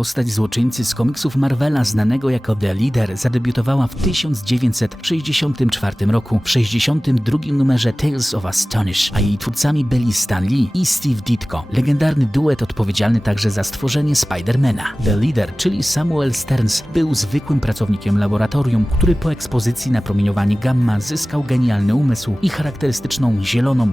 Postać złoczyńcy z komiksów Marvela, znanego jako The Leader, zadebiutowała w 1964 roku w 62 numerze Tales of Astonish, a jej twórcami byli Stan Lee i Steve Ditko, legendarny duet odpowiedzialny także za stworzenie Spidermana. The Leader, czyli Samuel Stearns, był zwykłym pracownikiem laboratorium, który po ekspozycji na promieniowanie gamma zyskał genialny umysł i charakterystyczną zieloną,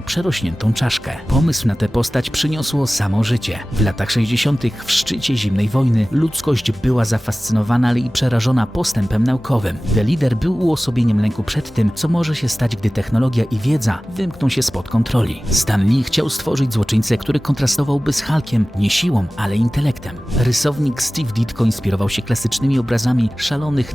przerośniętą czaszkę. Pomysł na tę postać przyniosło samo życie. W latach 60. w szczycie zimnej wojny ludzkość była zafascynowana, ale i przerażona postępem naukowym. The Leader był uosobieniem lęku przed tym, co może się stać, gdy technologia i wiedza wymkną się spod kontroli. Stan Lee chciał stworzyć złoczyńcę, który kontrastowałby z Hulkiem nie siłą, ale intelektem. Rysownik Steve Ditko inspirował się klasycznymi obrazami szalonych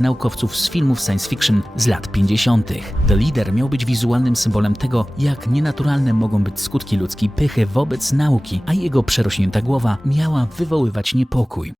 naukowców z filmów science fiction z lat 50. The Leader miał być wizualnym symbolem tego, jak nienaturalne mogą być skutki ludzkiej pychy wobec nauki, a jego przerośnięta głowa miała wywoływać niepokój.